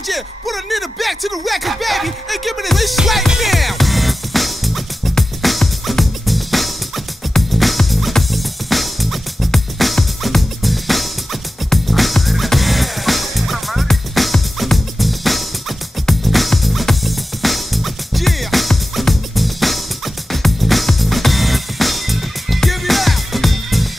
Put a nigga back to the record, baby, and give me this right now.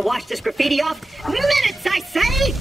To wash this graffiti off. Minutes, I say!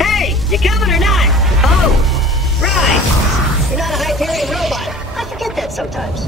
hey, you coming or not? Oh, right. You're not a Hyperion robot. I forget that sometimes.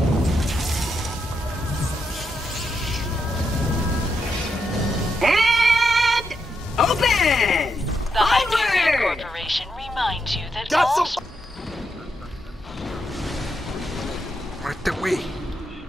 And open! The Hyperion Onward! Corporation reminds you that Got all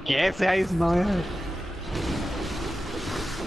¿Qué ese Ice no es?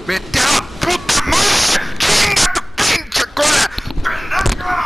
¡Vete a la puta madre! ¡Chinga tu pinche cola! ¡Pendejo!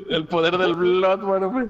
El poder del Blood, bueno, pues.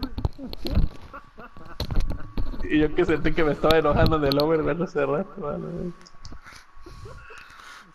Y yo que sentí que me estaba enojando en el Overwatch hace rato, vale.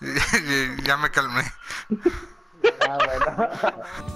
ya me calmé. Ah, bueno.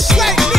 It's like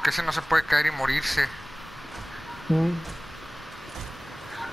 Porque ese no se puede caer y morirse. Mm.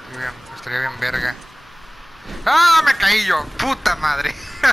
Estaría bien, estaría bien verga. ¡Ah! Me caí yo. ¡Puta madre!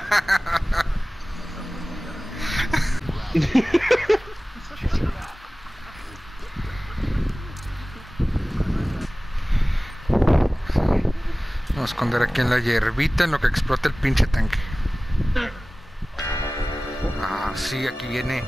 Vamos a esconder aquí en la hierbita en lo que explota el pinche tanque sí, aquí viene.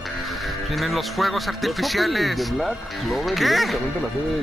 Vienen los fuegos artificiales. ¿Qué? Directamente la serie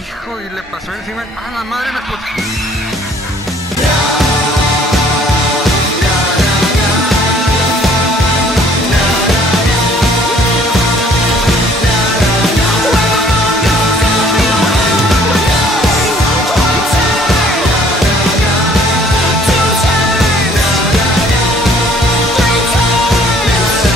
hijo y le pasó encima. ¡Ah, la madre me